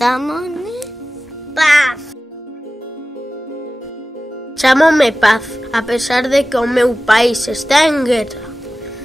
Chamome Paz. Chamome Paz, a pesar de que o meu país está en guerra.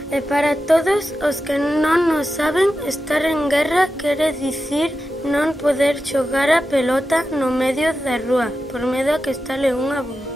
E para todos os que non o saben, estar en guerra quere dicir non poder xogar a pelota no medio da rúa, por medo a que estale unha bomba.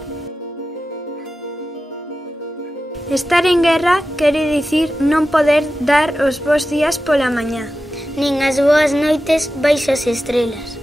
Estar en guerra quere dicir non poder dar os bons días pola mañá. Nin as boas noites baixo as estrelas.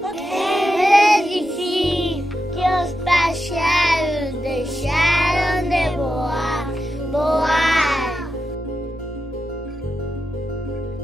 Quere dicir que os paxaros deixaron de voar, voar.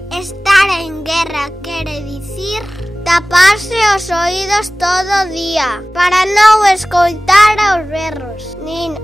Estar en guerra quere dicir taparse os oídos todo o día para non escoitar os berros.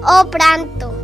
O pranto.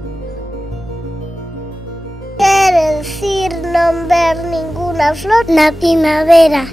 Quere dicir non ver ninguna flor na primavera.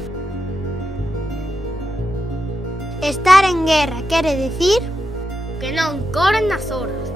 Estar en guerra quere dicir Que non corren as horas.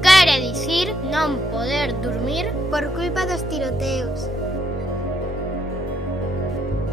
Quere dicir non poder dormir por culpa dos tiroteos.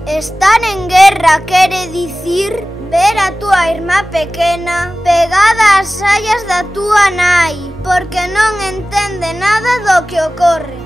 Estar en guerra quere dicir ver a túa irmá pequena pegada ás saias da túa nai porque non entende nada do que ocorre.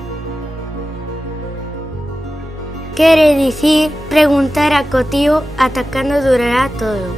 Quere dicir preguntar a co tío ata cando durará todo.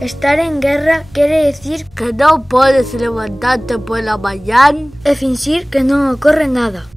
Estar en guerra quere dicir Que non podes levantarte pola mañán e finxir que non ocorre nada.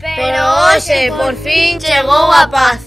Pero Hoxe, por fin, chegou a paz.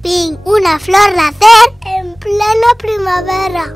Vin unha flor nacer en plena primavera.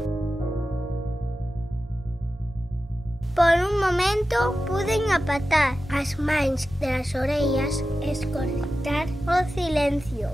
Por un momento puden apatar as mans das orellas e escortar o silencio.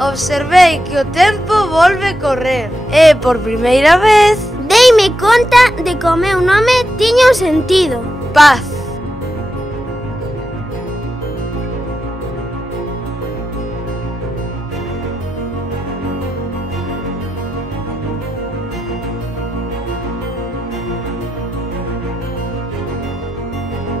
Observei que o tempo volve correr e, por primeira vez, deime conta de que o meu nome tiña un sentido. Paz.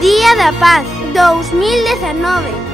Día da Paz 2019